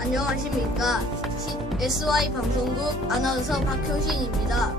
안녕하십니까. 시- SY 방송국 아나운서 박효신입니다.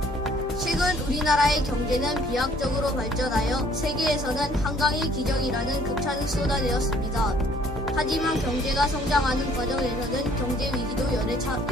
최근 우리나라의 경제는 비약적으로 발전하여 세계에서는 한강의 기적이라는 극찬을 쏟아내었습니다. 하지만 경제가 성장하는 과정에서는 경제 위기도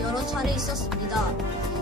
여러, 차례 있었습니다.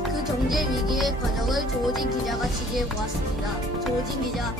그 경제 위기의 과정을 조호진 기자가 취재해 보았습니다. 조호진 기자.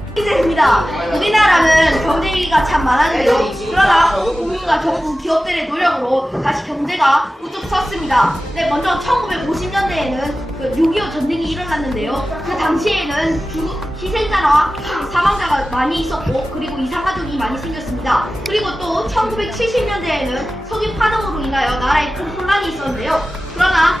입니다. 우리나라는 위기가 참 많았는데요. 그러나 국민과 정부, 기업들의 노력으로 다시 경제가 우뚝 섰습니다. 네, 먼저 1950년대에는 그 6.25 전쟁이 일어났는데요. 그 당시에는 주- 희생자나 사망자가 많이 있었고, 그리고 이산가족이 많이 생겼습니다. 그리고 또 1970년대에는 석유 파동으로 인하여 나라에 큰 혼란이 있었는데요. 그러나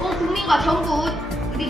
온 국민과 정부,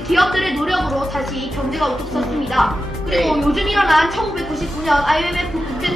기업들의 노력으로 다시 경제가 우뚝 섰습니다. 그리고 네. 요즘 일어난 1999년 IMF 국제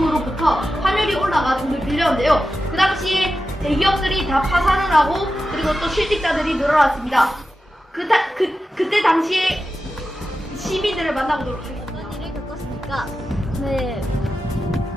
통화기금으로부터 환율이 올라가 돈을 빌렸는데요. 그 당시에 대기업들이 다 파산을 하고 그리고 또 실직자들이 늘어났습니다. 그, 다- 그, 그때 당시에 시민들을 만나보도록 하겠습니다. 어떤 일을 겪었습니까? 네,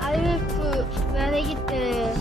IMF 만내기 때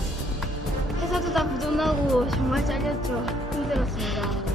회사 도 다 부도나고 정말 잘렸죠. 힘들었습니다.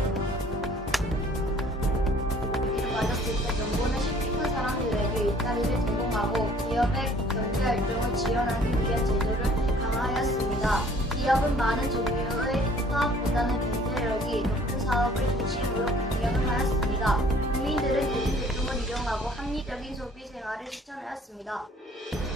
일자리를 제공하고 기업의 경제 활동을 지원하기 위한 제도를 강화하였습니다. 기업은 많은 종류의 사업보다는 경제력이 높은 사업을 중심으로 경영을 하였습니다. 국민들은 대중교통을 이용하고 합리적인 소비 생활을 실천하였습니다.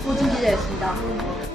고진 기자였습니다.